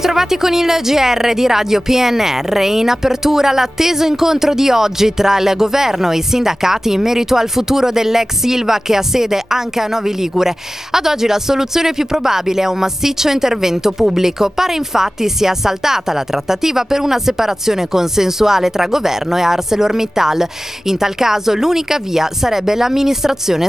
ritrovati con il GR di Radio PNR. In apertura l'atteso incontro di oggi tra il governo e i sindacati in merito al futuro dell'ex Silva che ha sede anche a Novi Ligure. Ad oggi la soluzione più probabile è un massiccio intervento pubblico. Pare infatti sia saltata la trattativa per una separazione consensuale tra governo e ArcelorMittal. In tal caso l'unica via sarebbe l'amministrazione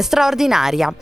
straordinaria.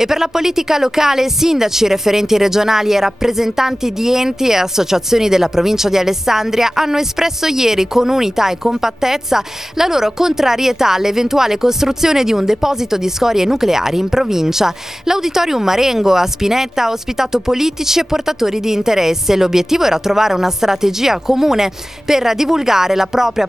E per la politica locale, sindaci, referenti regionali e rappresentanti di enti e associazioni della provincia di Alessandria hanno espresso ieri con unità e compattezza la loro contrarietà all'eventuale costruzione di un deposito di scorie nucleari in provincia. L'Auditorium Marengo a Spinetta ha ospitato politici e portatori di interesse. L'obiettivo era trovare una strategia comune per divulgare la propria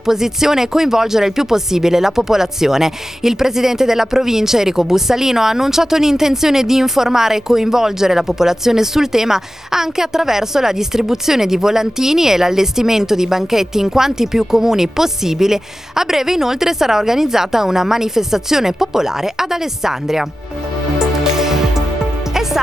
posizione e coinvolgere il più possibile la popolazione. Il presidente della provincia, Enrico Bussalino, ha annunciato l'intenzione intenzione di informare e coinvolgere la popolazione sul tema anche attraverso la distribuzione di volantini e l'allestimento di banchetti in quanti più comuni possibile. A breve inoltre sarà organizzata una manifestazione popolare ad Alessandria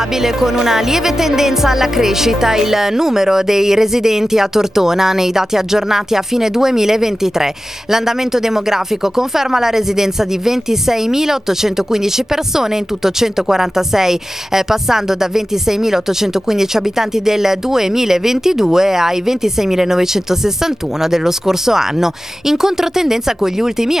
stabile con una lieve tendenza alla crescita il numero dei residenti a Tortona nei dati aggiornati a fine 2023. L'andamento demografico conferma la residenza di 26.815 persone, in tutto 146, eh, passando da 26.815 abitanti del 2022 ai 26.961 dello scorso anno. In controtendenza con gli ultimi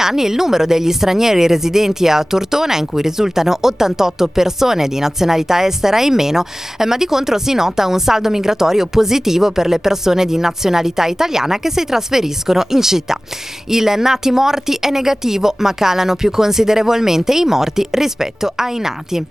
anni il numero degli stranieri residenti a Tortona, in cui risultano 88 persone di nazionalità estera, estera in meno, eh, ma di contro si nota un saldo migratorio positivo per le persone di nazionalità italiana che si trasferiscono in città. Il nati morti è negativo, ma calano più considerevolmente i morti rispetto ai nati.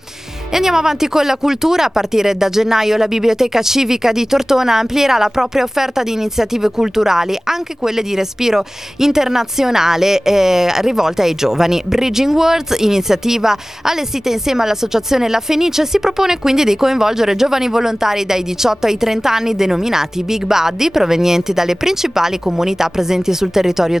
E andiamo avanti con la cultura. A partire da gennaio la Biblioteca Civica di Tortona amplierà la propria offerta di iniziative culturali, anche quelle di respiro internazionale eh, rivolte ai giovani. Bridging Words, iniziativa allestita insieme all'associazione La Fenice, si propone quindi di coinvolgere giovani volontari dai 18 ai 30 anni denominati Big Buddy, provenienti dalle principali comunità presenti sul territorio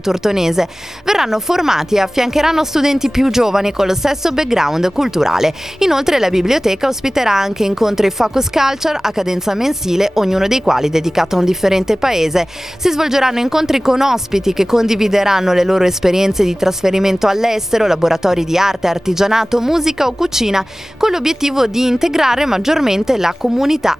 tortonese. Verranno formati e affiancheranno studenti più giovani con lo stesso background culturale. Inoltre la biblioteca ospiterà anche incontri Focus Culture a cadenza mensile, ognuno dei quali dedicato a un differente paese. Si svolgeranno incontri con ospiti che condivideranno le loro esperienze di trasferimento all'estero, laboratori di arte, artigianato, musica o cucina, con l'obiettivo di integrare maggiormente la comunità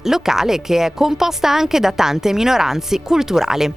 locale che è composta anche da tante minoranze culturali.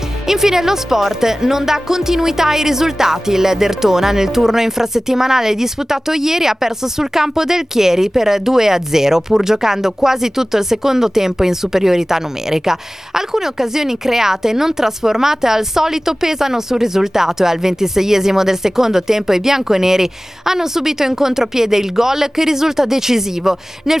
Infine lo sport non dà continuità ai risultati. Il Dertona nel turno infrasettimanale disputato ieri ha perso sul campo del Chieri per 2-0 pur giocando quasi tutto il secondo tempo in superiorità numerica. Alcune occasioni create e non trasformate al solito pesano sul risultato e al 26esimo del secondo tempo i bianconeri hanno subito in contropiede il gol che risulta decisivo. Nel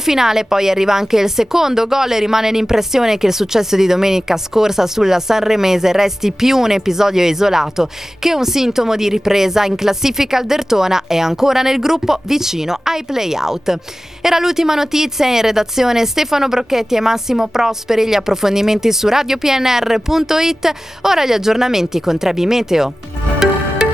finale poi arriva anche il secondo gol e rimane l'impressione che il successo di domenica scorsa sulla Sanremese resti resti più un episodio isolato che un sintomo di ripresa in classifica al Dertona e ancora nel gruppo vicino ai playout. Era l'ultima notizia in redazione Stefano Brocchetti e Massimo Prosperi, gli approfondimenti su radiopnr.it, ora gli aggiornamenti con Trebi Meteo.